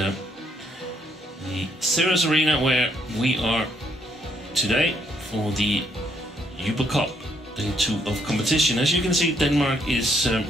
and uh, the Ceres Arena where we are today for the Uber Cup day two of competition. As you can see, Denmark is um,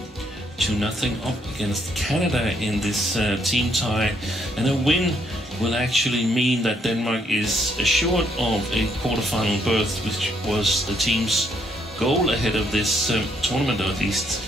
2 nothing up against Canada in this uh, team tie, and a win will actually mean that Denmark is assured of a quarterfinal berth, which was the team's goal ahead of this um, tournament, or at least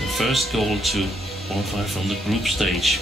the first goal to qualify from the group stage.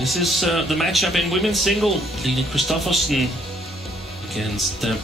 This is uh, the matchup in women's single. Line Christophersen against uh,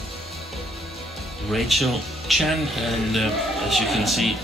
Rachel Chan, and uh, as you can see,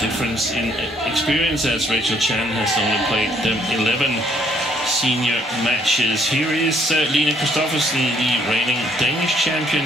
difference in experience as Rachel Chan has only played um, 11 senior matches. Here is uh, Line Christophersen, the reigning Danish champion.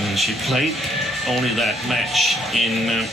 And she played only that match in uh,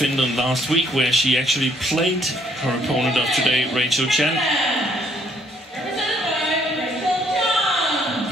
Finland last week, where she actually played her opponent of today, Rachel Chan.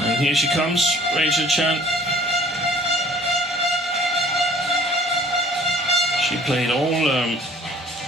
And here she comes, Rachel Chan. She played all um,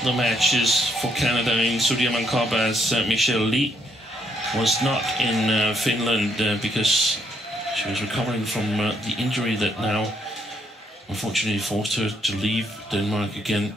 the matches for Canada in Sudirman Cup as uh, Michelle Li was not in uh, Finland uh, because she was recovering from uh, the injury that now unfortunately forced her to leave Denmark again.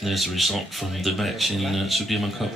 There's a result from the match in uh, Sudirman Cup.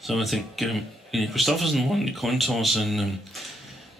So I think um, Ine Christophersen won the coin toss and um,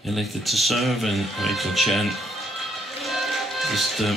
elected to serve, and Rachel Chan just uh,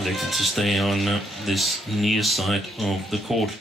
elected to stay on uh, this near side of the court.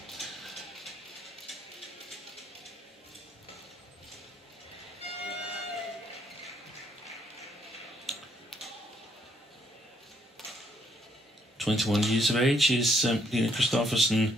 Twenty-one years of age is um, Christophersen.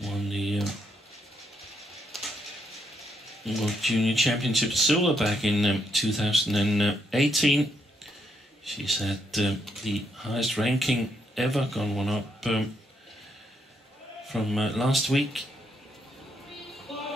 Won the. Um, World Junior Championship silver back in um, 2018. She's had um, the highest ranking ever, gone one up um, from uh, last week.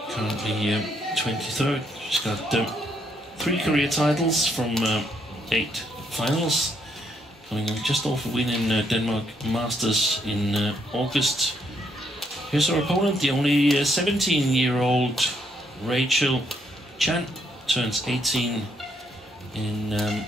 Currently um, 23rd. She's got um, three career titles from uh, eight finals. Coming just off a win in uh, Denmark Masters in uh, August. Here's her opponent, the only 17 year old Rachel Chan turns 18 in um,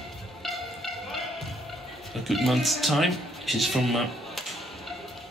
a good month's time. She's from uh,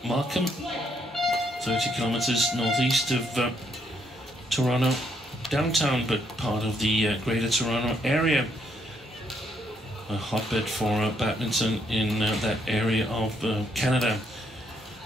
Markham, 30 kilometers northeast of uh, Toronto downtown, but part of the uh, Greater Toronto area. A hotbed for uh, badminton in uh, that area of uh, Canada.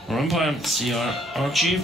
Our umpire, C.R. Archie.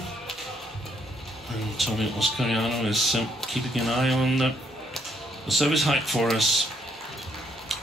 And Tommy Oscariano is keeping an eye on the service height for us.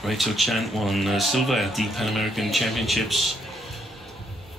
Rachel Chan won uh, silver at the Pan American Championships,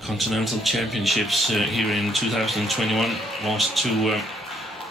Continental Championships uh, here in 2021. Lost to uh,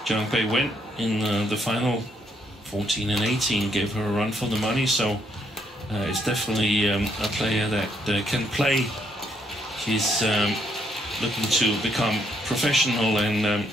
Zhang Beiwen in uh, the final. 14 and 18 gave her a run for the money, so uh, it's definitely um, a player that uh, can play. She's um, looking to become professional and um,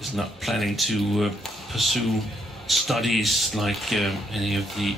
is not planning to uh, pursue studies like uh, any of the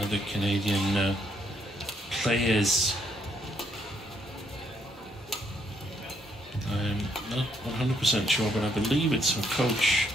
other Canadian uh, players. I'm not 100% sure, but I believe it's her coach,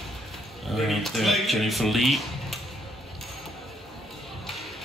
uh, there, Jennifer Lee.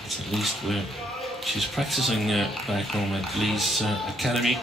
It's at least where she's practicing uh, back home at Lee's uh, Academy.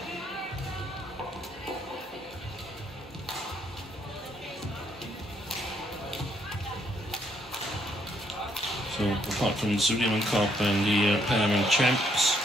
Apart from the Sudirman Cup and the uh, Pan Am Champs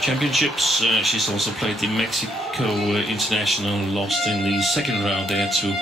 Championships, uh, she's also played the Mexico uh, International, lost in the second round there to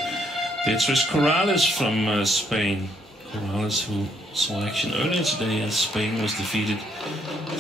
Beatriz Corrales from uh, Spain. Corrales, who saw action earlier today as Spain was defeated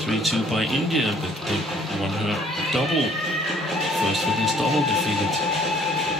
3-2 by India, but they won her double, first women's double defeated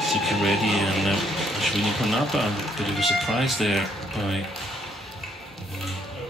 Sikki Reddy and uh, Ashwini but it was surprised there by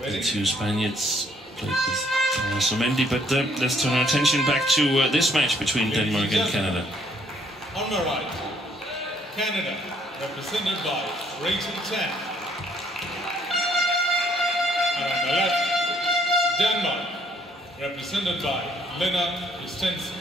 the two Spaniards played with Mendy, but uh, let's turn our attention back to uh, this match between Denmark and Canada. On my right, Canada, represented by Rachel Chan. And on the left, Denmark, represented by Line Christophersen.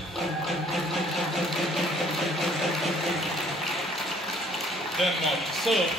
Denmark serve.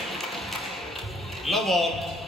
Love all.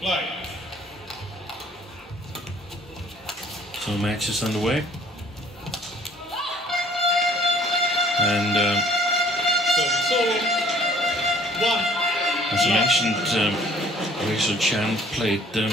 Play. So match is underway. And um, over. One. as I mentioned, um, Rachel Chan played um,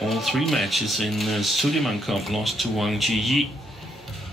all three matches in the Sudirman Cup, lost to Wang Zhiyi,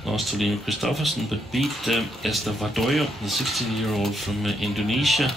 lost to Line Christophersen, but beat um, Esther Wardoyo, the 16-year-old from uh, Indonesia,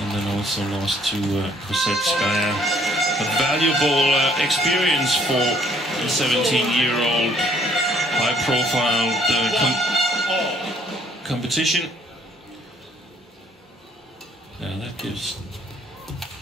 and then also lost to uh, Cosette Skaya. A valuable uh, experience for a 17-year-old high-profile uh, com- competition. Yeah, that gives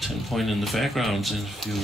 10 point in the fairgrounds and if you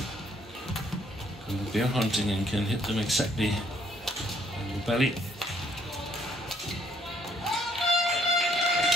go bear hunting and can hit them exactly on the belly.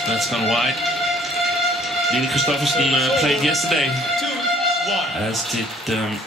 That's gone wide. Line Christophersen uh, played yesterday. As did um,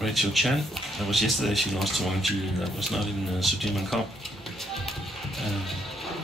Rachel Chan. That was yesterday. She lost to Wang Ji. That was not in the Sudirman Cup. Um,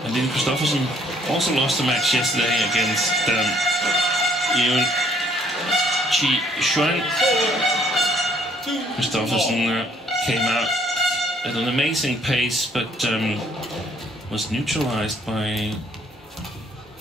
and Line Christophersen also lost a match yesterday against um, Eoon Qi Xuan. Christophersen uh, came out at an amazing pace, but um, was neutralized by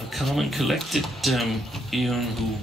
a calm and collected um, Ewan who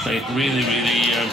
played really, really um,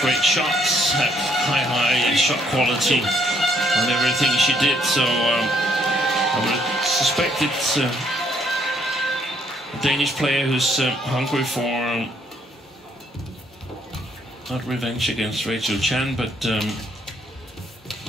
great shots, had high, high shot quality on everything she did. So um, I would suspect it's uh, a Danish player who's um, hungry for. Um, not revenge against Rachel Chan, but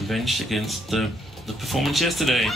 revenge against the, the performance yesterday.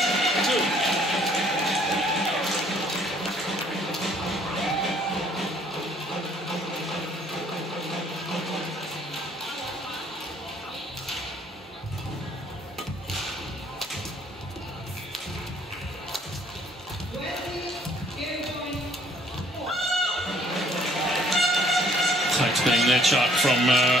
Two. Tight spinning net shot from uh.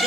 Two.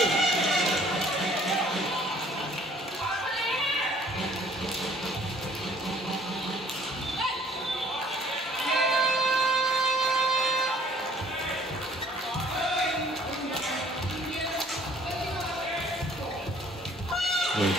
Good.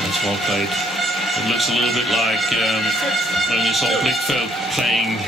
That's well played. It looks a little bit like um, when we saw Blichfeldt playing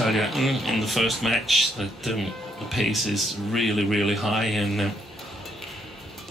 Talia Ng in the first match. That um, the pace is really, really high, and uh,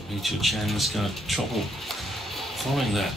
Rachel Chan has got trouble following that.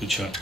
Good shot.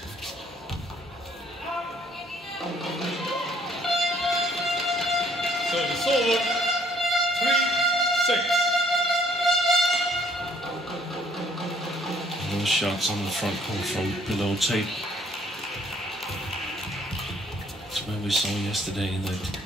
Service over. Three. Six. Those shots on the front come from below tape. We saw yesterday that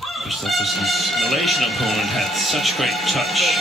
Christophersen's Malaysian opponent had such great touch.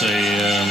Was a um,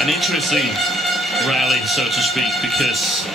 an interesting rally, so to speak, because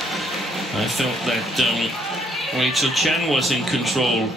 I felt that um, Rachel Chan was in control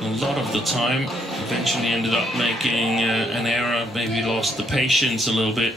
a lot of the time. Eventually, ended up making uh, an error, maybe lost the patience a little bit.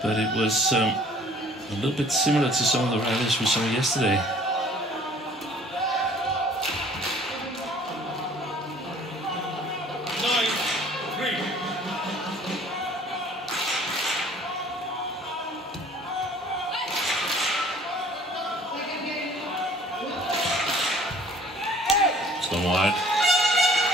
But it was um, A little bit similar to some of the rallies we saw yesterday.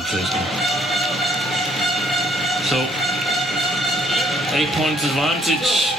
Tristan. So, eight points advantage.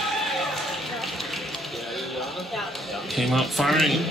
Came out firing.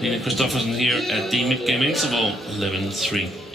Nina Christophersen here at the mid-game interval, 11-3.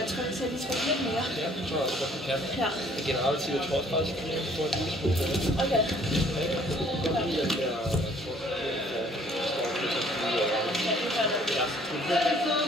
jeg tror, at jeg lige skal lidt mere. Ja, det tror jeg også godt, du kan. Ja. Men generelt set, jeg tror også faktisk, at du får en lille smule bedre. Okay.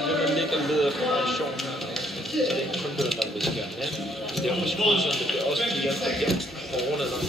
Når man ligger med efter variationen, så det er ikke kun løn, der visker. Ja. Det er også skruet sådan, det bliver også flere, der bliver overladet.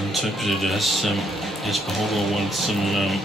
Interpreted as um, Jesper Hogle wants some um,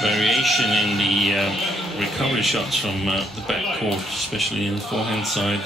variation in the uh, recovery shots from uh, the back court, especially in the forehand side.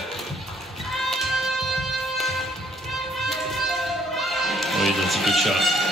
Oh, that's a good shot.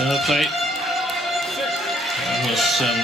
Clever play. That was um,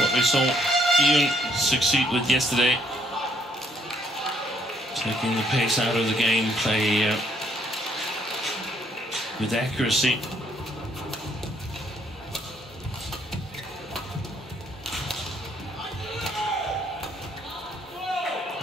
what we saw Ian succeed with yesterday. Taking the pace out of the game, play uh, with accuracy.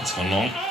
It's gone long.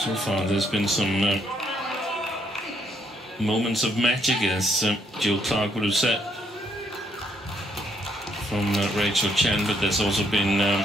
So, far, there's been some uh, moments of magic, as uh, Gill Clark would have said, from uh, Rachel Chan, but there's also been um,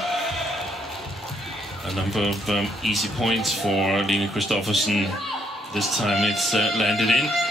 a number of um, easy points for Line Christophersen. This time it's uh, landed in.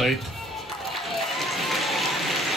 Played.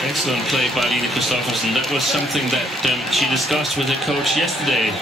Excellent play by Line Christophersen. That was something that um, she discussed with her coach yesterday,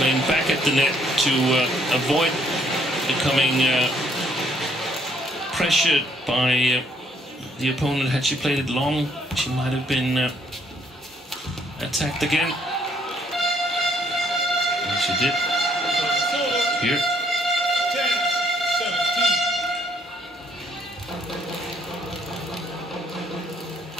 playing back at the net to uh, avoid becoming uh, pressured by uh, the opponent. Had she played it long, she might have been uh, attacked again. And she did here.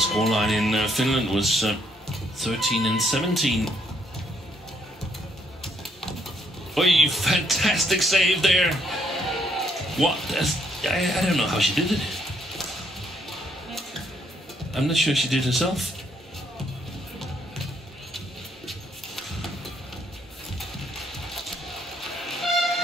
Scoreline in uh, Finland was uh, 13 and 17. Oh, you fantastic save there! What? I, I don't know how she did it. I'm not sure she did herself.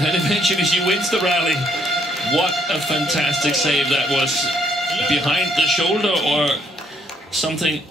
And eventually she wins the rally. What a fantastic save that was. Behind the shoulder or something.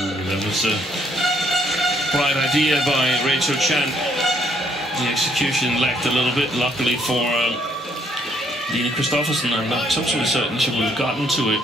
Ooh, that was a bright idea by Rachel Chan. Execution lacked a little bit. Luckily for um, Line Christophersen, I'm not totally certain she would have gotten to it.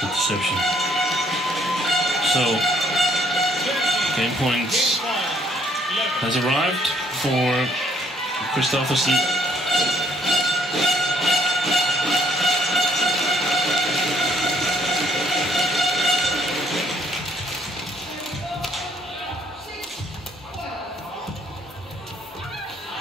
Deception. So, game points has arrived for Christophersen.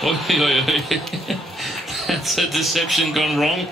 Oi, oi, oi. That's a deception gone wrong.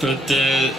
But uh,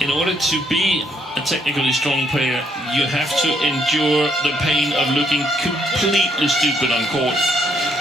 in order to be a technically strong player, you have to endure the pain of looking completely stupid on court.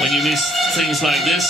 When you miss things like this,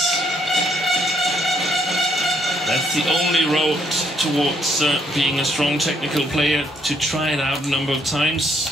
that's the only road towards uh, being a strong technical player, to try it out a number of times.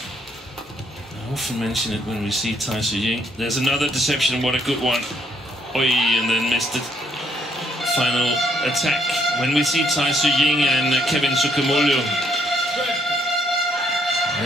I often mention it when we see Tai Tzu Ying. There's another deception, what a good one. Oi, and then missed it. Final attack. When we see Tai Tzu Ying and Kevin Sukamuljo,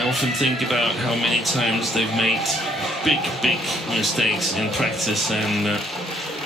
Often think about how many times they've made big, big mistakes in practice and uh,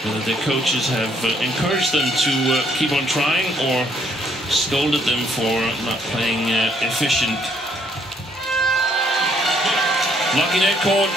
whether their coaches have uh, encouraged them to uh, keep on trying or scolded them for not playing uh, efficient. Lucky net court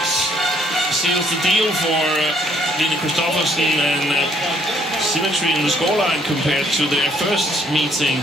seals the deal for uh, Line Christophersen and uh, symmetry in the scoreline compared to their first meeting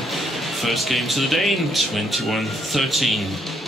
first game to the Dane, 21 13.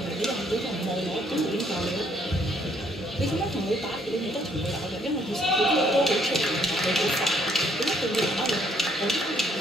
你又你又唔望我，咁點解你？你點樣同佢打？你點得同佢打嘅？因為佢佢啲刀好長，佢好大，咁一定要打落去。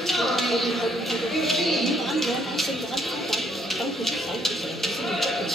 佢佢佢佢佢佢點打？我打四個，打三打，等佢啲手出嚟先要得佢錢。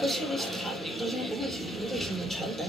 到時你試下，到時唔好意思，唔好意思，你炒嘅。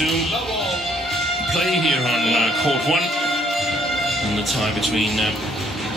Uh, play here on uh, court one. And the tie between uh,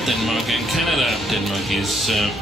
Denmark and Canada. Denmark is uh,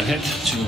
ahead two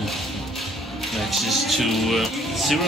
matches to uh, zero.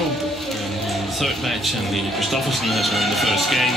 The third match, and Lee Christophersen has won the first game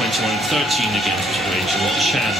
21-13 against Rachel Chan.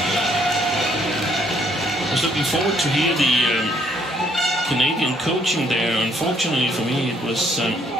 I was looking forward to hear the um, Canadian coaching there. Unfortunately for me, it was um,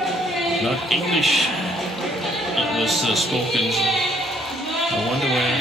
not English. It was uh, spoken. I wonder where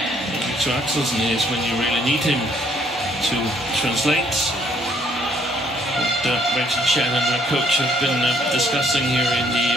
Viktor Axelsen is when you really need him to translate what uh, Chan and her coach have been uh, discussing here in the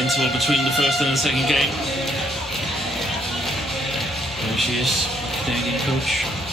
interval between the first and the second game. There she is, Canadian coach.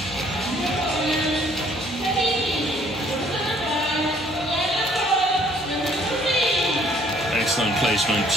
Placement.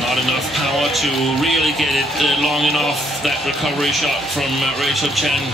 Not enough power to really get it uh, long enough. That recovery shot from uh, Rachel Chan.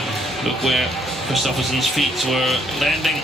Look where Christophersen's feet were landing.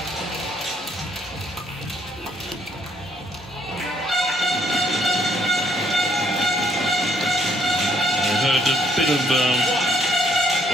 I heard a bit of um,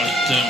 what um,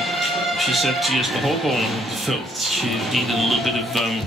she said to Jesper Håborn. Felt she needed a little bit of um,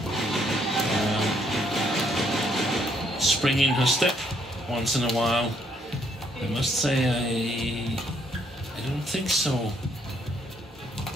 spring in her step once in a while. I must say, I I don't think so.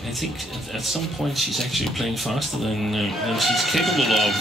I think at, at some point she's actually playing faster than, um, than she's capable of,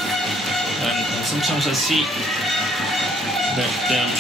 and, and sometimes I see that um,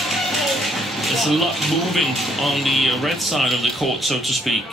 there's a lot moving on the uh, red side of the court, so to speak,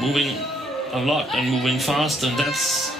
moving a lot and moving fast, and that's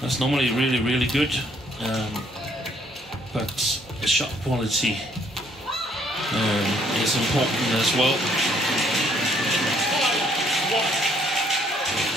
that's normally really really good. Um, but the shot quality um, is important as well.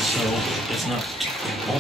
So it's not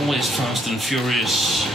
always fast and furious.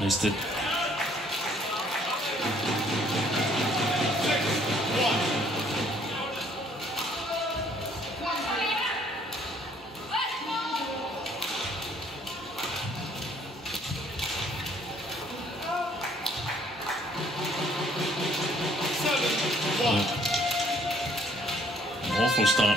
Missed it.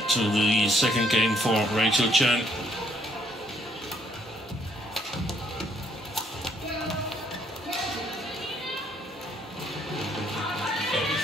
to the second game for Rachel Chan.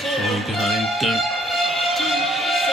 Falling behind uh,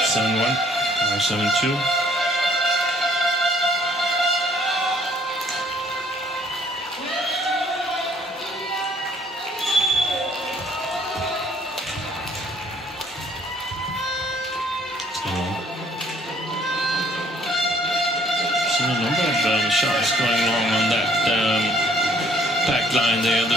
7-1, now 7-2.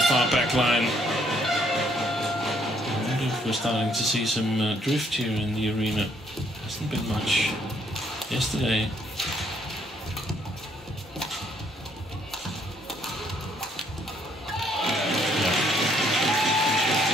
far back line. I wonder if we're starting to see some uh, drift here in the arena. Hasn't been much yesterday.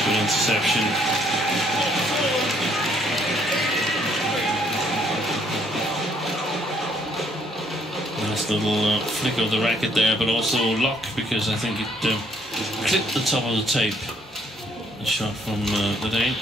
Good interception. little uh, flick of the racket there, but also lock because I think it uh, clipped the top of the tape. The shot from uh, the day.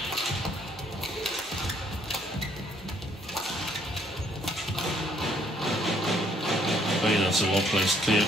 But that's a well placed clear.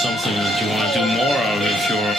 Something that you want to do more of if you're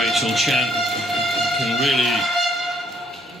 Rachel Chan. Can really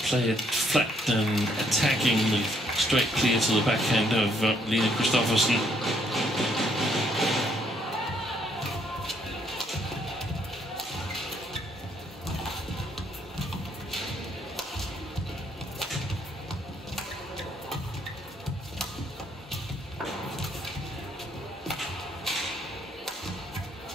play it flat and attacking the straight clear to the backhand of uh, Line Christophersen.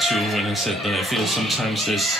To when I said that I feel sometimes there's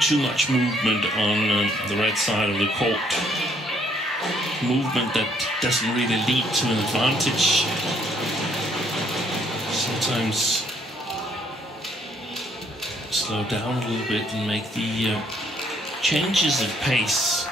too much movement on um, the right side of the court. Movement that doesn't really lead to an advantage. Sometimes slow down a little bit and make the uh, changes of pace.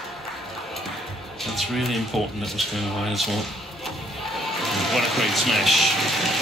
That's really important that was going wide as well. And what a great smash.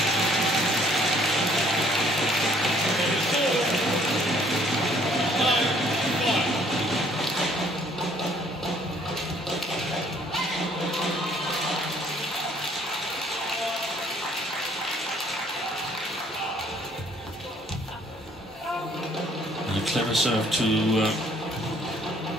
Serve to uh,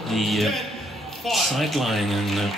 the uh, sideline and uh,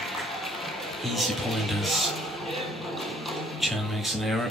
easy pointers. Chan makes an error.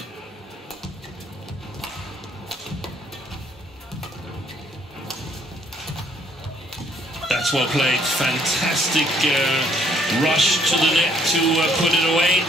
That's well played. Fantastic uh, rush to the net to uh, put it away.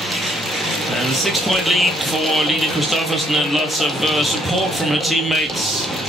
And a six point lead for Line Christophersen and lots of uh, support from her teammates.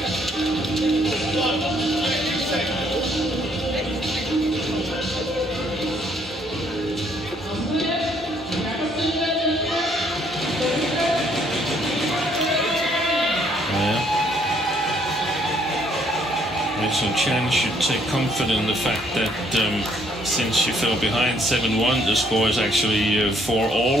Rachel Chan should take comfort in the fact that um, since she fell behind 7-1, the score is actually uh, 4 all.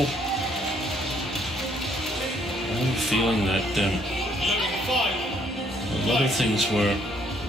I'm feeling that um, a lot of things were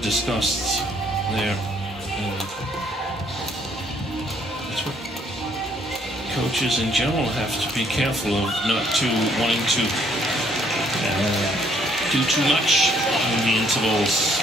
discussed there. And that's what coaches in general have to be careful of not to wanting to uh, do too much in the intervals.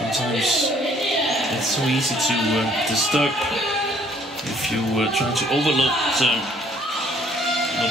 Sometimes it's so easy to uh, disturb if you uh, try to overlook um, the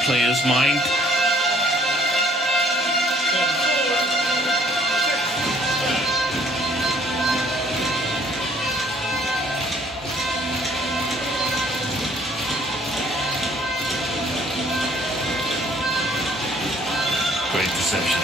player's mind. Great deception.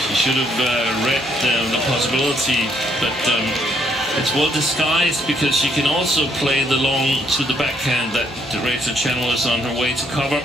She should have uh, read uh, the possibility, but um, it's well disguised because she can also play the long to the backhand that Rachel Channel is on her way to cover.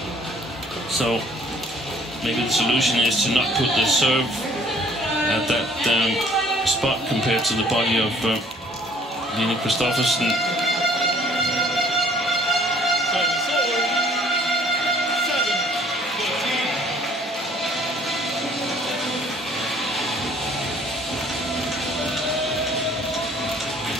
So maybe the solution is to not put the serve at that um, spot compared to the body of uh, Christophersen.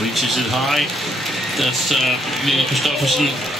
Reaches it high. That's uh, Line Christophersen.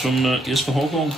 From uh, Jesper Hovgaard.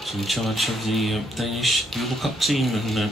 He's in charge of the uh, Danish Uber Cup team and uh,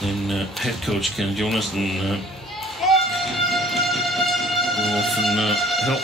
then uh, head coach Ken Jonassen uh, will often help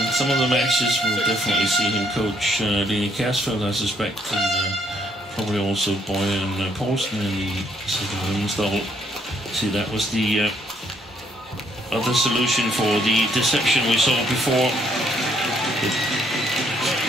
in some of the matches. We'll definitely see him coach uh, Line I suspect, and probably also Bøje uh, Poulsen in the second women's double. See, that was the other solution for the deception we saw before.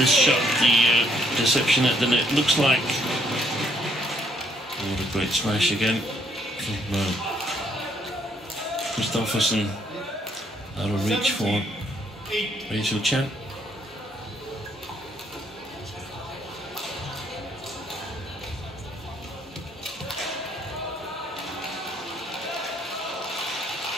This shot, the uh, deception at the net looks like. What a great smash again from uh, Christophersen. Out of reach for 8. Rachel Chan.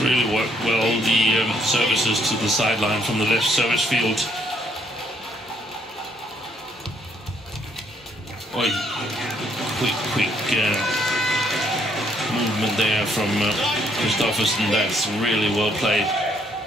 Really worked well the um, services to the sideline from the left service field. Oi. Quick, quick uh, movement there from uh, Christophersen. That's really well played.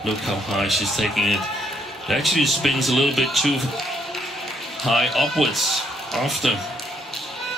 Look how high she's taking it. It actually spins a little bit too high upwards after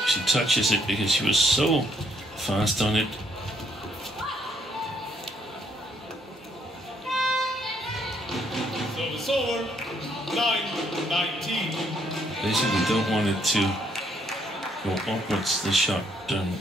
she touches it because she was so fast on it. Don't want it to go upwards, the shot, um,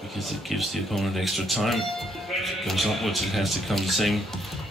because it gives the opponent extra time. If it goes upwards, it has to come the same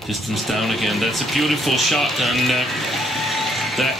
distance down again. That's a beautiful shot, and uh, that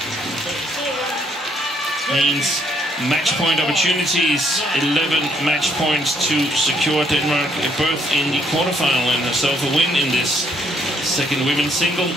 means match point opportunities 11 match points to secure Denmark a berth in the quarterfinal and herself a win in this second women's single.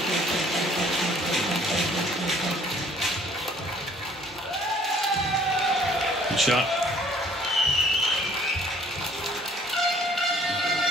Good shot.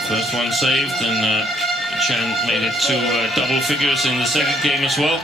First one saved, and uh, Chan made it to uh, double figures in the second game as well.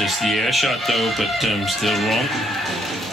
As the air shot though, but um, still wrong.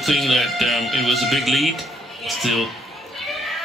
Good thing that um, it was a big lead. Still,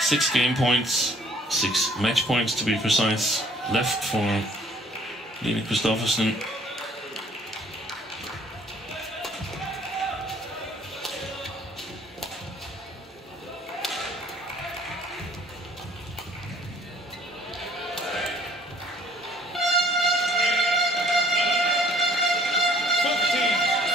six game points, six match points to be precise, left for Line Christophersen.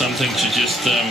Something to just um,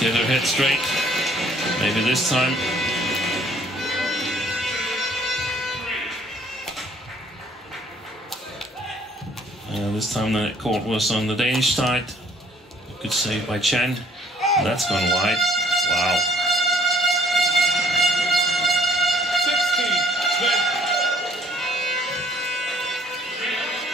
get her head straight. Maybe this time. Uh, this time the court was on the Danish side. Good save by Chan. That's gone wide. Wow.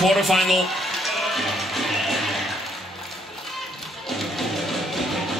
Quarterfinal.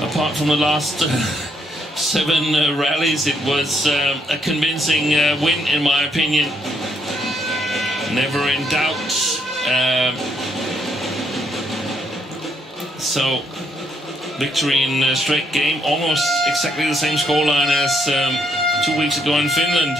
Apart from the last uh, seven uh, rallies, it was uh, a convincing uh, win, in my opinion. Never in doubt. Um, so, victory in straight game, almost exactly the same scoreline as um, two weeks ago in Finland.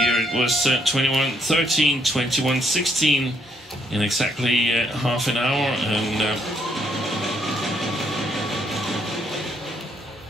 Here it was uh, 21 13, 21 16 in exactly uh, half an hour, and uh,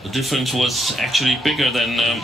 the difference was actually bigger than um,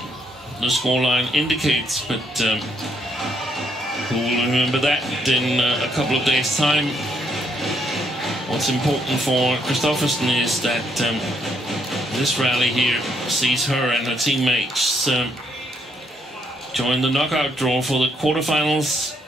the scoreline indicates, but. Um, who will remember that in uh, a couple of days' time. What's important for Christophersen is that um, this rally here sees her and her teammates um, join the knockout draw for the quarterfinals.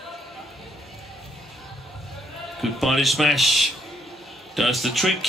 Good body smash does the trick,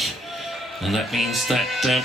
and that means that uh,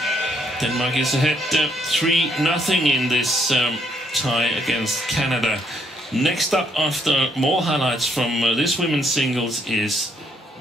Denmark is ahead uh, 3 nothing in this um, tie against Canada. Next up, after more highlights from uh, this women's singles, is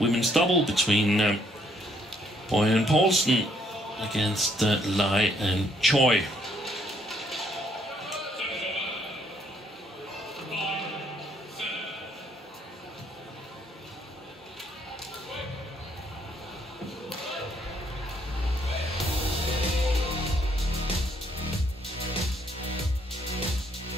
women's double between um, Bøje and Poulsen against uh, Lai and Choi.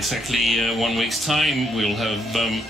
Exactly uh, one week's time, we'll have um,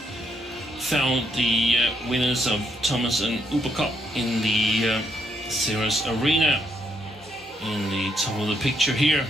found the uh, winners of Thomas and Uber Cup in the uh, Ceres Arena. in the top of the picture here.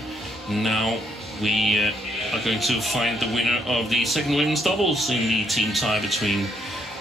Now we uh, are going to find the winner of the second women's doubles in the team tie between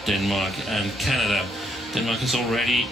Denmark and Canada. Denmark has already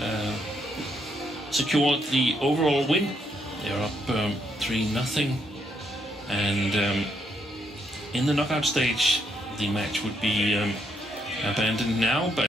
uh, secured the overall win. They're up um, 3 nothing, and um, in the knockout stage, the match would be um, abandoned now. But